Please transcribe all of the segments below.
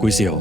กุยเซียว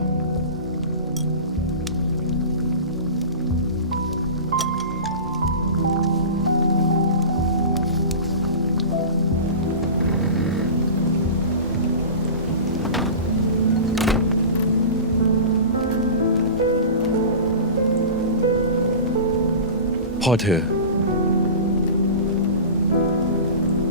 พ่อเธอ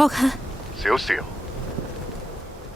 พ่อคะ เสียวเสียว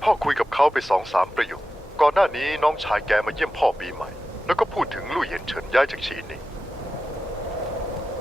พ่อคุยกับเขาไปสองสามประโยค ก่อนหน้านี้น้องชายแกมาเยี่ยมพ่อปีใหม่ แล้วก็พูดถึงลู่เหยียนเฉินย้ายจากฉีหนิง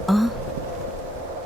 อ๋อ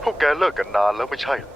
พวกแกเลิกกันนานแล้วไม่ใช่เหรอ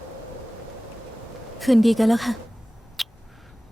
คืนดีกันแล้วค่ะ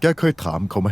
แกเคยถามเขาไหม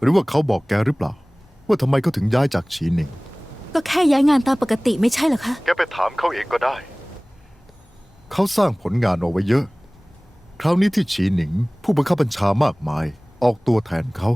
หรือว่าเขาบอกแกหรือเปล่า ว่าทำไมเขาถึงย้ายจากฉีหนิงก็แค่ย้ายงานตามปกติไม่ใช่เหรอคะ แกไปถามเขาเองก็ได้ เขาสร้างผลงานเอาไว้เยอะ คราวนี้ที่ฉีหนิง ผู้บังคับบัญชามากมาย ออกตัวแทนเขา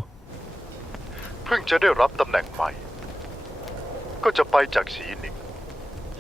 เพิ่งจะได้รับตำแหน่งใหม่ ก็จะไปจากฉีหนิง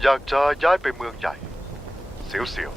อยากจะย้ายไปเมืองใหญ่ เสียวเสียว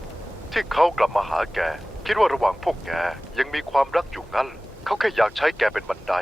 ที่เขากลับมาหาแก คิดว่าระหว่างพวกแกยังมีความรักอยู่งั้น เขาแค่อยากใช้แกเป็นบันได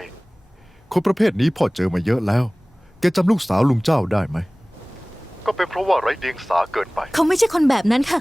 คนประเภทนี้พ่อเจอมาเยอะแล้ว แกจำลูกสาวลุงเจ้าได้ไหม ก็เป็นเพราะว่าไร้เดียงสาเกินไป เขาไม่ใช่คนแบบนั้นค่ะ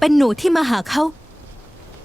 เป็นหนูที่มาหาเขา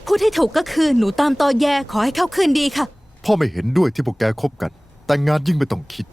พูดให้ถูกก็คือหนูตามตอแยขอให้เขาคืนดีค่ะ พ่อไม่เห็นด้วยที่พวกแกคบกัน แต่งงานยิ่งไม่ต้องคิด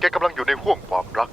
แกกำลังอยู่ในห่วงความรัก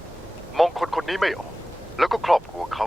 มองคนคนนี้ไม่ออก แล้วก็ครอบครัวเขา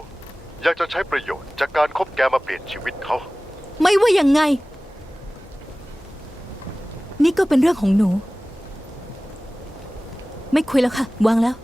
อยากจะใช้ประโยชน์จากการคบแกมาเปลี่ยนชีวิตเขา ไม่ว่ายังไง นี่ก็เป็นเรื่องของหนู ไม่คุยแล้วค่ะ วางแล้ว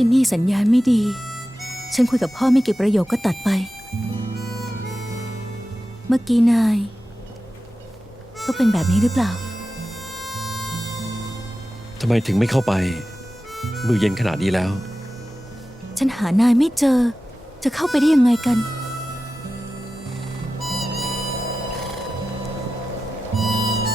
ที่นี่สัญญาณไม่ดี ฉันคุยกับพ่อไม่กี่ประโยคก็ตัดไป เมื่อกี้นาย ก็เป็นแบบนี้หรือเปล่า ทำไมถึงไม่เข้าไป มือเย็นขนาดนี้แล้ว ฉันหานายไม่เจอ จะเข้าไปได้ยังไงกัน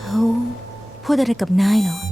เขาพูดอะไรกับนายเหรอ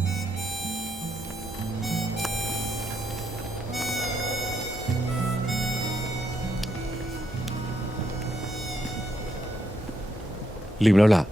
ลืมแล้วล่ะ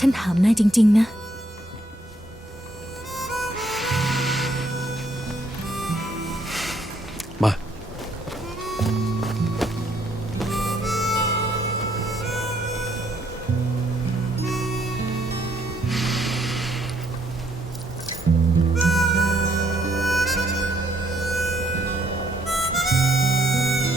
ฉันถามนายจริง ๆ นะ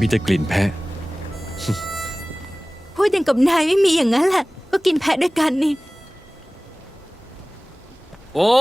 มีแต่กลิ่นแพะ พูดอย่างกับนายไม่มีอย่างนั้นแหละ ก็กินแพะด้วยกันนี่ โอ้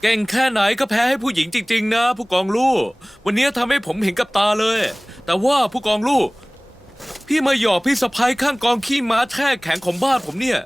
เก่งแค่ไหนก็แพ้ให้ผู้หญิงจริง ๆ นะ ผู้กองลูกวันนี้ทำให้ผมเห็นกับตาเลย แต่ว่าผู้กองลูกพี่มาหยอกพี่สะพ้ยข้างกองขี้ม้าแช่แข็งของบ้านผมเนี่ย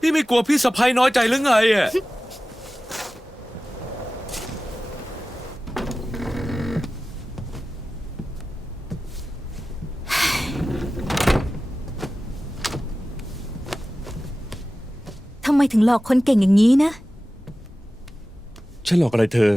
พี่ไม่กลัวพี่สะพ้ยน้อยใจหรือไงอะำไมถึงหลอกคนเก่งอย่างนี้นะ ฉันหลอกอะไรเธอ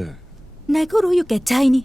นายก็รู้อยู่แก่ใจนี่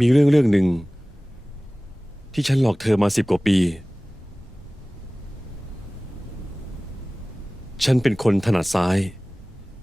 มีเรื่องเรื่องหนึ่ง ที่ฉันหลอกเธอมาสิบกว่าปี ฉันเป็นคนถนัดซ้าย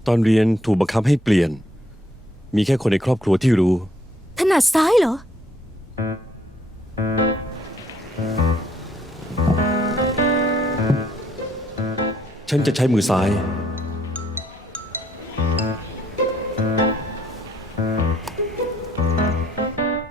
ตอนเรียนถูกบังคับให้เปลี่ยน มีแค่คนในครอบครัวที่รู้ ถนัดซ้ายเหรอ ฉันจะใช้มือซ้าย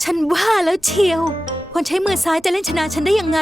ฉันว่าแล้วเชียว คนใช้มือซ้ายจะเล่นชนะฉันได้ยังไง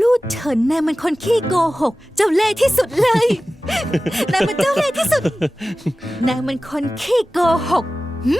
ลูดเฉินนายมันคนขี้โกหก เจ้าเล่ห์ที่สุดเลย นายมันเจ้าเล่ห์ที่สุด นายมันคนขี้โกหกหึ